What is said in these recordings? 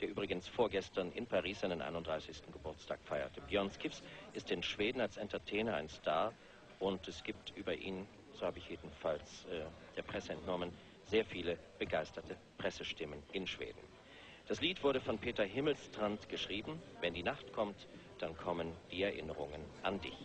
der übrigens vorgestern in Paris seinen 31. Geburtstag feierte. Björn Skifs ist in Schweden als Entertainer ein Star und es gibt über ihn, so habe ich jedenfalls äh, der Presse entnommen, sehr viele begeisterte Pressestimmen in Schweden. Das Lied wurde von Peter Himmelstrand geschrieben. Wenn die Nacht kommt, dann kommen die Erinnerungen an dich.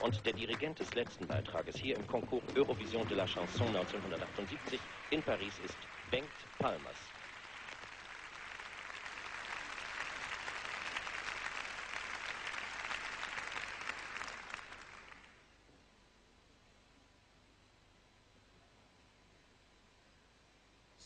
Und der Dirigent des letzten Beitrages hier im Concours Eurovision de la Chanson 1978 in Paris ist Bengt Palmers.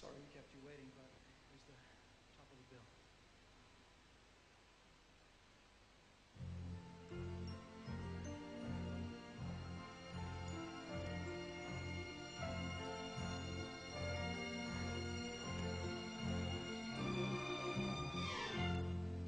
Sorry we kept you waiting, but here's the top of the bill.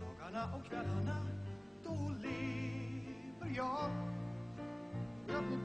Dagarna och kvällarna, då lever jag. Upp i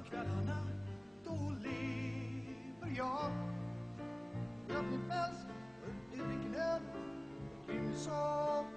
om kvällarna lever jag. I dricker öl,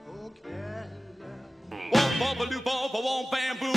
på kvällen. Womp, a loop, womp, womp.